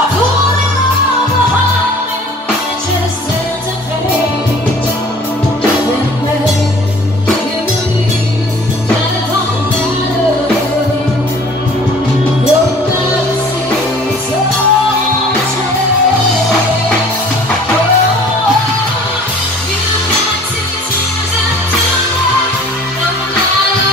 Papa.